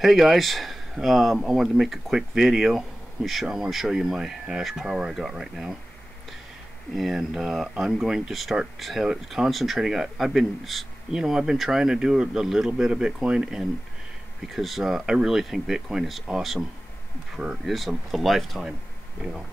Hey guys, um, I wanted to make a quick video. I want to show you my hash power I got right now. And uh, I'm going to start concentrating. I, have been, you know, I've been trying to do a little bit of Bitcoin, and because uh, I really think Bitcoin is awesome for it's a, a lifetime, you know.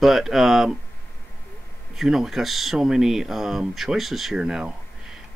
But um, you know, we got so many um, choices here now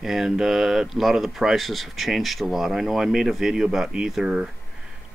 and uh, a lot of the prices have changed a lot. I know I made a video about Ether,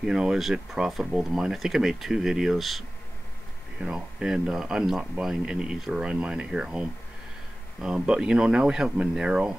you know, is it profitable to mine? I think I made two videos, you know, and uh, I'm not buying any Ether. I mine it here at home. Um, but you know, now we have Monero,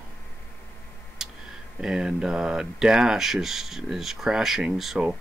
and uh, Dash is is crashing, so.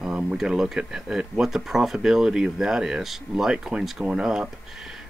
Um, we got to look at, at what the profitability of that is. Litecoin's going up,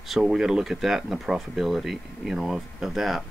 so we got to look at that and the profitability, you know, of, of that.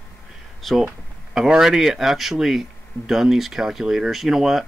So I've already actually done these calculators. You know what?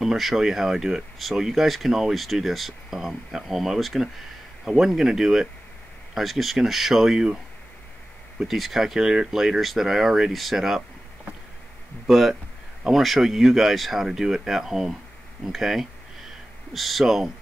I'm going to show you how I do it. So you guys can always do this um, at home. I was going to, I wasn't going to do it. I was just going to show you with these calculators that I already set up. But I want to show you guys how to do it at home. Okay? So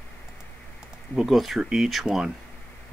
we'll go through each one.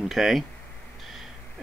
Okay?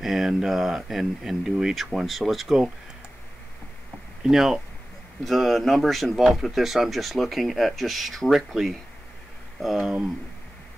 And uh, and and do each one. So let's go now, the numbers involved with this, I'm just looking at just strictly um,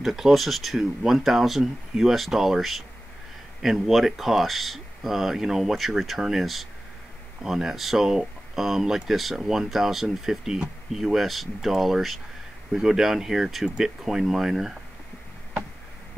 the closest to 1,000 US dollars and what it costs, uh, you know, what your return is on that. So, um, like this, 1,050 US dollars. We go down here to Bitcoin miner.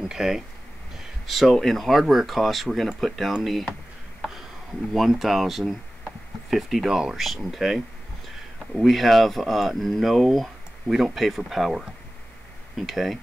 Okay. So in hardware costs, we're going to put down the 1,000 $50 okay. We have uh, no we don't pay for power. Okay.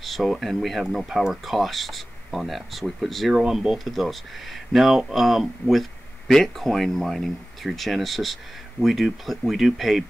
So and we have no power costs on that. So we put zero on both of those. Now um, with Bitcoin mining through Genesis we do we do pay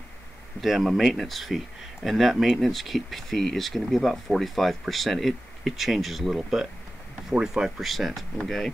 them a maintenance fee. And that maintenance fee is going to be about 45% it it changes a little but 45% okay.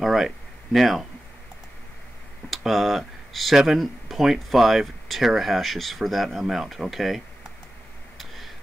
All right. Now uh, 7.5 terahashes for that amount okay?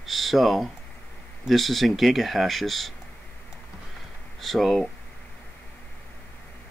So this is in gigahashes. So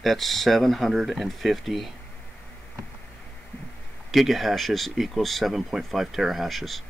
that's 750 gigahashes equals 7.5 terahashes.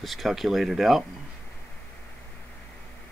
Let's calculate it out.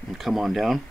And come on down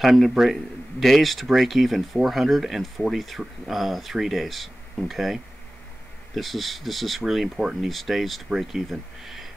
Time to break days to break even 443 uh, days. Okay, this is this is really important. These days to break even,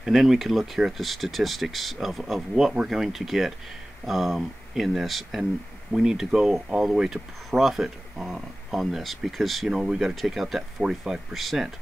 and then we can look here at the statistics of of what we're going to get um, in this, and we need to go all the way to profit uh, on this because you know we got to take out that 45 percent.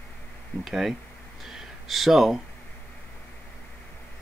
Okay, so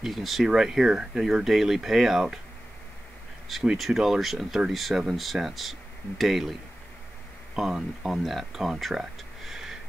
you can see right here your daily payout it's going to be $2.37 daily on on that contract.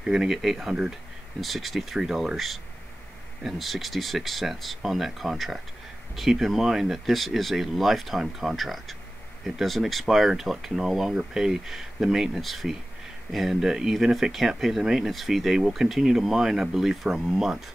You're going to get $863.66 on that contract. Keep in mind that this is a lifetime contract. It doesn't expire until it can no longer pay the maintenance fee. And uh, even if it can't pay the maintenance fee, they will continue to mine, I believe, for a month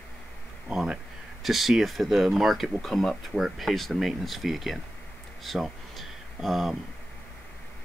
on it to see if the market will come up to where it pays the maintenance fee again. So, um,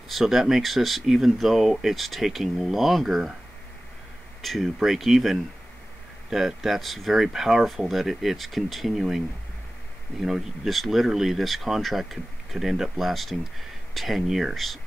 so that makes this, even though it's taking longer to break even, that that's very powerful that it, it's continuing. You know, this literally, this contract could, could end up lasting 10 years.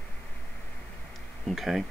Okay.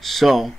So,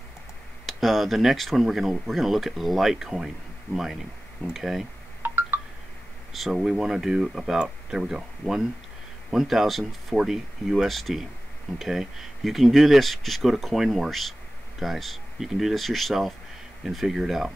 uh, the next one we're gonna we're gonna look at Litecoin mining. Okay. So we want to do about there we go one 1040 USD okay? You can do this just go to CoinWarz guys. You can do this yourself and figure it out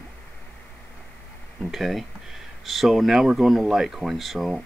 okay? So now we're going to Litecoin so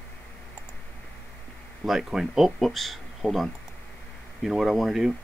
Litecoin. Oh whoops hold on. You know what I want to do?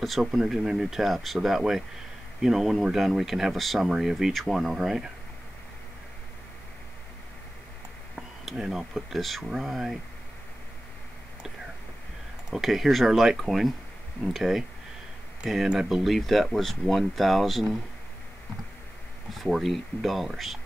Let's open it in a new tab so that way you know when we're done we can have a summary of each one alright and I'll put this right there okay here's our Litecoin okay and I believe that was 1,000 $40.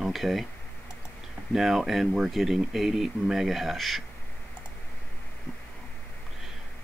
Okay. Now, and we're getting 80 megahash.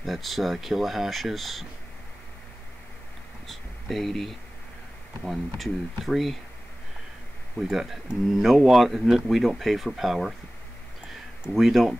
That's uh, kilohashes. 80. One, two, three. We got no water. We don't pay for power. We don't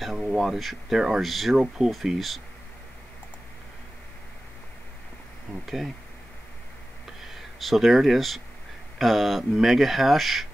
have a wattage. There are zero pool fees. Okay. So there it is. Uh, mega hash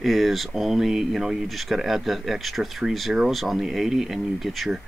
is only, you know, you just got to add the extra three zeros on the 80 and you get your,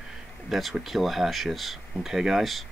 that's what kilohash is. Okay, guys?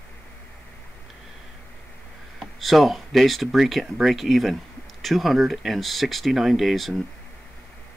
So, days to break, break even. 269 days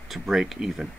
to break even.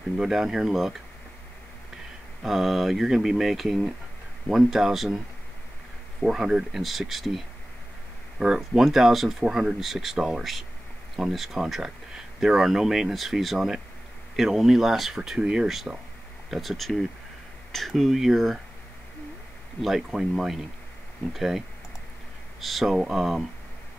We can go down here and look. Uh, you're going to be making 1,460 or $1,406 on this contract. There are no maintenance fees on it. It only lasts for two years though. That's a two two year Litecoin mining. Okay. So um,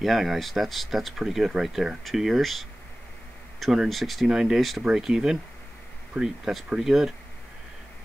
yeah guys, that's that's pretty good right there. Two years, 269 days to break even. Pretty that's pretty good.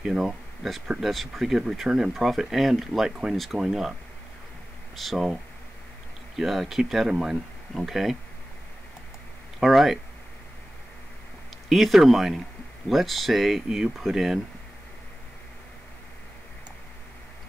You know, that's that's a pretty good return in profit and Litecoin is going up. So uh, keep that in mind, okay? All right. Ether mining. Let's say you put in,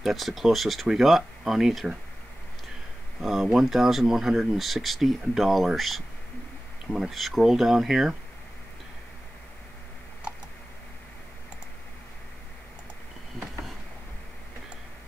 that's the closest we got on Ether, uh, $1,160. I'm going to scroll down here.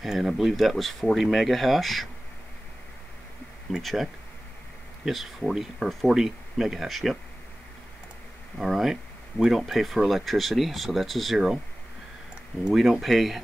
And I believe that was 40 mega hash. Let me check. Yes, 40 or 40 megahash. Yep. All right. We don't pay for electricity, so that's a zero. We don't pay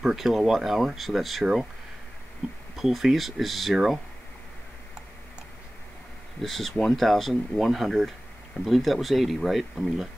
per kilowatt hour, so that's zero. Pool fees is zero. This is 1,100. I believe that was 80, right? Let me look.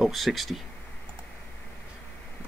Oh, 60.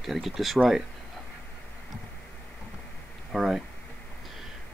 Gotta get this right. All right.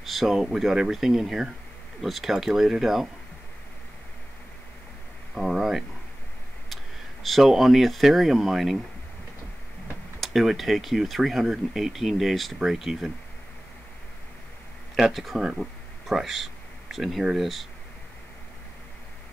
So we got everything in here. Let's calculate it out. All right. So on the Ethereum mining, it would take you 318 days to break even at the current price. And here it is.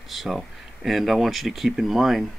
So, and I want you to keep in mind,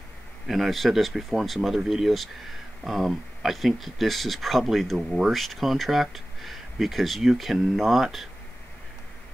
and I've said this before in some other videos, um, I think that this is probably the worst contract because you cannot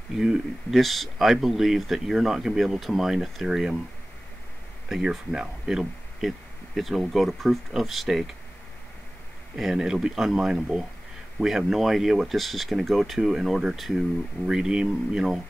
you this I believe that you're not going to be able to mine Ethereum a year from now. It'll it it'll go to proof of stake and it'll be unmineable. We have no idea what this is going to go to in order to redeem, you know,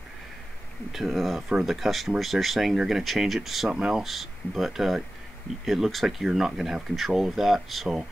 to uh, for the customers. They're saying they're going to change it to something else, but uh, it looks like you're not going to have control of that. So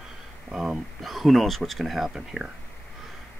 um, who knows what's going to happen here.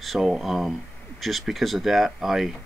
So um, just because of that, I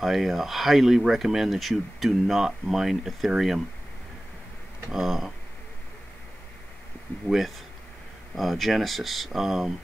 I uh, highly recommend that you do not mine Ethereum uh, with uh, Genesis. Um,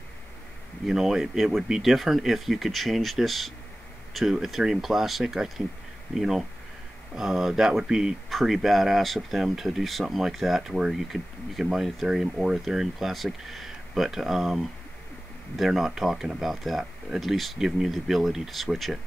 you know, it, it would be different if you could change this to Ethereum Classic. I think, you know, uh, that would be pretty badass of them to do something like that, to where you could you can mine Ethereum or Ethereum Classic. But um, they're not talking about that, at least giving you the ability to switch it.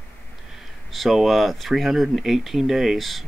So uh, 318 days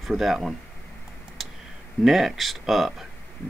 for that one. Next up,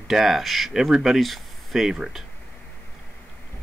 Dash, everybody's favorite.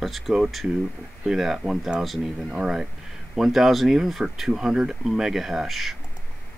Let's go to, look at that, 1000 even. All right, 1000 even for 200 mega hash.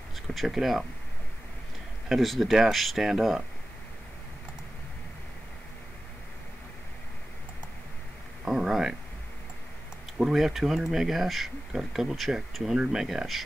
Let's go check it out. How does the Dash stand up? All right. What do we have? 200 mega hash? Got to double check. 200 mega hash.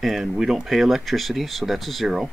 And we don't pay electricity, so that's a zero.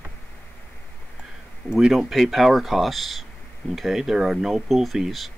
We don't pay power costs. Okay, there are no pool fees.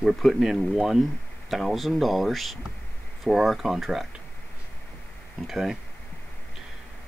We're putting in $1,000 for our contract. Okay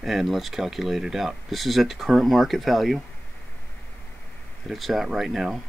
and let's calculate it out. This is at the current market value. that it's at right now.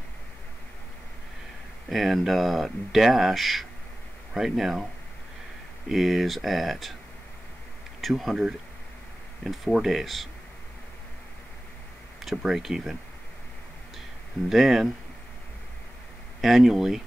And uh, Dash right now is at 204 days to break even. And then annually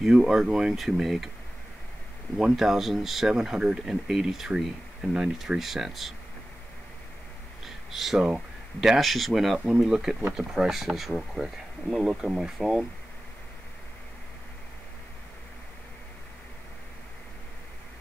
you are going to make 1783 and 93 cents. So dashes went up. Let me look at what the price is real quick. I'm going to look on my phone.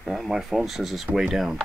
Uh, my phone says it's way down.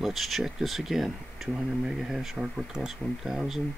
Let's check this again. 200 mega hash hardware cost 1000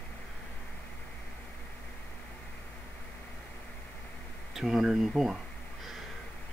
204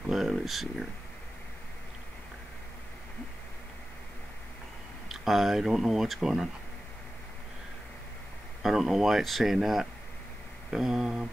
let me see here. I don't know what's going on. I don't know why it's saying that. Uh,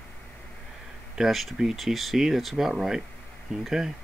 dash to BTC that's about right. Okay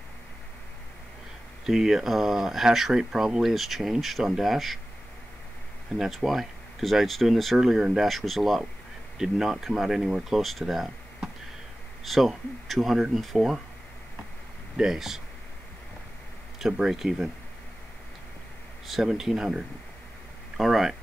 the uh, hash rate probably has changed on Dash and that's why because I was doing this earlier and Dash was a lot did not come out anywhere close to that. So 204 days to break even. 1700 all right.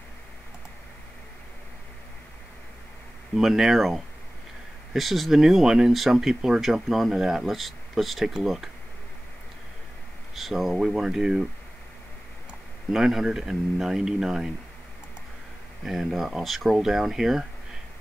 Monero. This is the new one and some people are jumping onto that. Let's let's take a look so we want to do 999 and uh, I'll scroll down here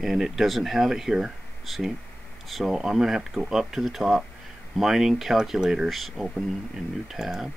and it doesn't have it here see? So I'm gonna have to go up to the top mining calculators open in new tab.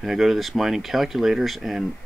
And I go to this mining calculators and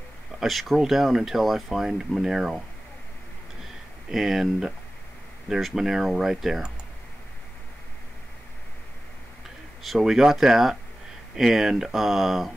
I scroll down until I find Monero. And there's Monero right there so we got that and uh,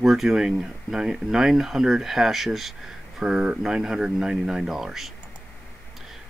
we're doing 900 hashes for $999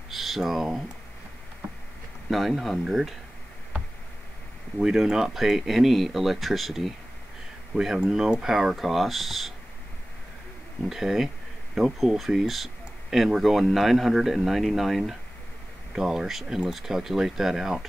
so 900 we do not pay any electricity. We have no power costs. Okay no pool fees and we're going $999 and let's calculate that out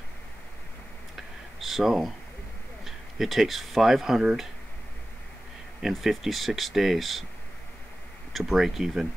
so it takes 556 days to break even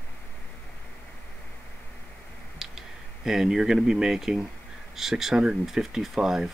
and you're going to be making $655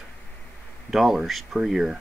per year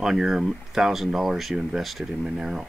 on your thousand dollars you invested in Monero.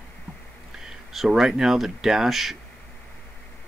So right now the Dash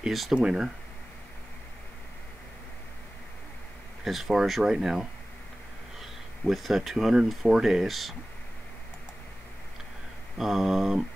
is the winner as far as right now with uh, 204 days. Um,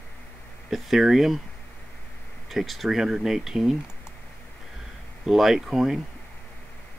Ethereum takes 318 Litecoin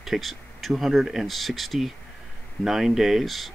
takes 269 days.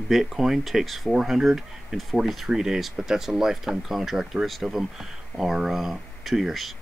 Bitcoin takes 443 days, but that's a lifetime contract. The rest of them are uh, two years.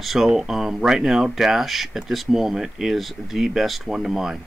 So um, right now, Dash at this moment is the best one to mine.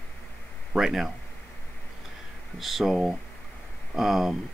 Right now. So um,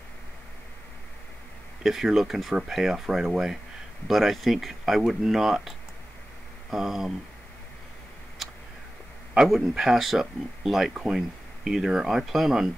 if you're looking for a payoff right away but I think I would not um, I wouldn't pass up Litecoin either. I plan on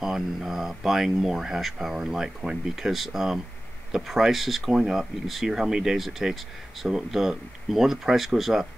on uh, buying more hash power in Litecoin because um, the price is going up. You can see here how many days it takes. So the more the price goes up,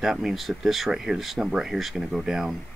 that means that this right here, this number right here is going to go down.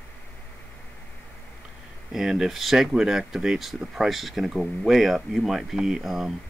And if SegWit activates that the price is going to go way up, you might be um,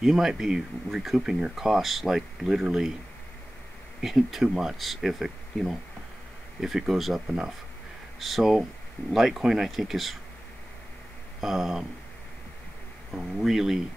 you might be recouping your costs like literally in two months if it you know if it goes up enough so Litecoin I think is um, really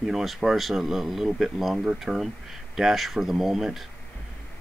you know as far as a, a, little bit longer term dash for the moment.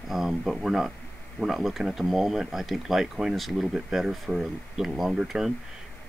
Um, but we're not we're not looking at the moment. I think Litecoin is a little bit better for a little longer term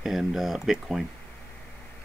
and uh, Bitcoin.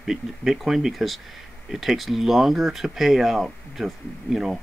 Bitcoin because it takes longer to pay out to you know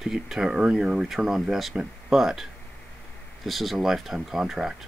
to get, to earn your return on investment but this is a lifetime contract.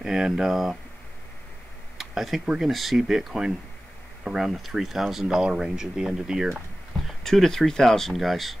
And uh, I think we're going to see Bitcoin around the three thousand dollar range at the end of the year, two to three thousand, guys.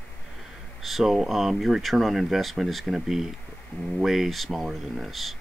So um, your return on investment is going to be way smaller than this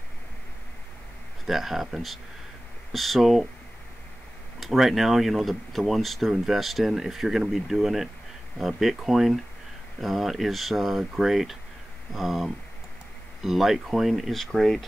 if that happens. So right now, you know the the ones to invest in if you're going to be doing it, uh, Bitcoin uh, is uh, great. Um, Litecoin is great.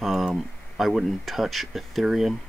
Um, I wouldn't touch Ethereum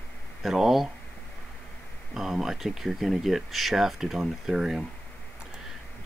at all. Um, I think you're going to get shafted on Ethereum.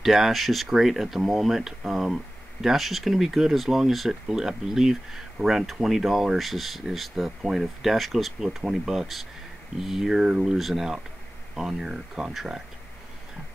Dash is great at the moment. Um, Dash is going to be good as long as it, I believe, around twenty dollars is is the point. If Dash goes below twenty bucks, you're losing out on your contract.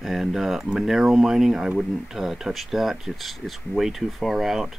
And uh, Monero mining, I wouldn't uh, touch that. It's it's way too far out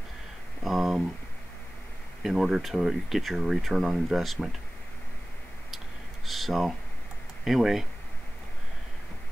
um, in order to get your return on investment. So, anyway,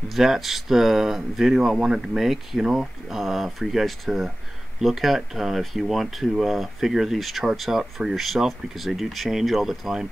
that's the video I wanted to make. You know, uh, for you guys to look at uh, if you want to uh, figure these charts out for yourself because they do change all the time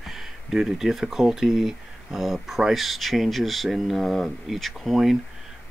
due to difficulty, uh, price changes in uh, each coin.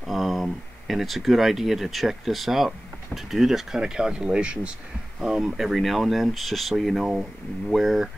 Um, and it's a good idea to check this out to do this kind of calculations um, every now and then just so you know where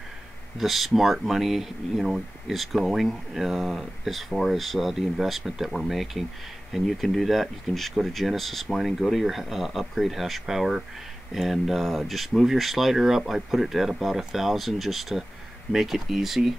the smart money you know is going uh, as far as uh, the investment that we're making. And you can do that. You can just go to Genesis mining go to your uh, upgrade hash power and uh, just move your slider up. I put it at about a thousand just to make it easy.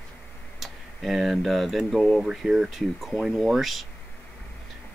And uh, then go over here to CoinWarz.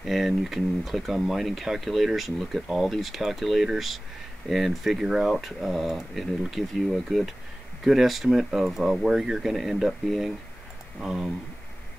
And you can click on mining calculators and look at all these calculators and figure out uh, and it'll give you a good good estimate of uh, where you're going to end up being um,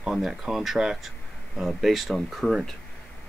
on that contract uh, based on current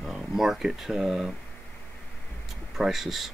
uh, market uh, prices.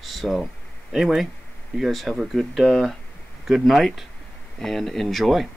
So anyway you guys have a good uh, good night and enjoy